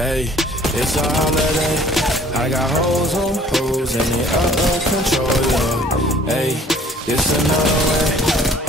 Hey, it's a holiday. I got hoes on hoes and they out of control, yeah. Hey, it's another way.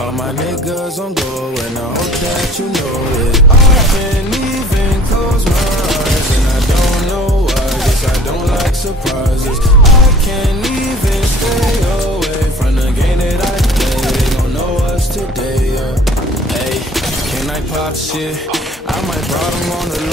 All my niggas on go and I hope that you know it. I can't even close my eyes and I don't know why. Guess I don't like surprises. I can't even stay away from the game that I play. They gon' know us today, yeah. Hey, can I pop shit? I might brought on the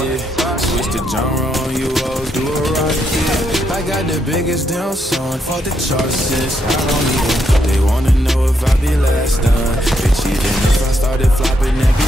shit. Switch the genre on you, hoes, do a rock kid. I got the biggest damn song for the charts, sis. I don't even, they wanna know if I be last done. Bitch, even if I started flopping, that be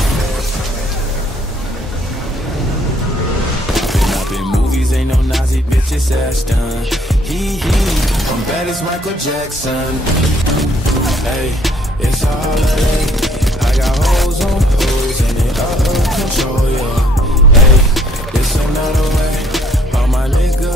Popping up in movies, ain't no Nazi bitch, it's ass done. Hee hee, I'm bad as Michael Jackson. Hey, it's a holiday.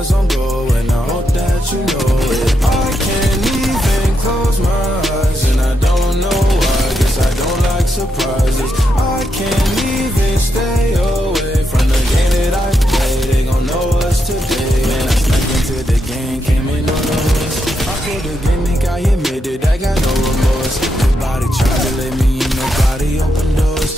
Niggas on go and I hope that you know it. I can't even close my eyes and I don't know why. Guess I don't like surprises. I can't even stay away from the game that I play. They gon' know us today. Man, I snuck into the game, came in on the list. I pulled the gimmick, I admit it, I got no remorse. Nobody tried to let me in, nobody opened doors.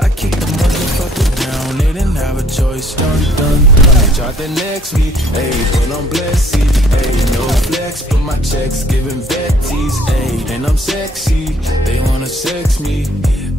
I kicked the motherfucker down, they didn't have a choice. Dun dun tried to next me, ayy, but I'm blessed, ayy, no flex, but my checks giving vetties, ayy, and I'm sexy. They wanna sex me,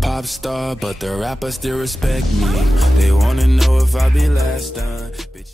pop star, but the rappers still respect me. They wanna know if I be last done. Bitch,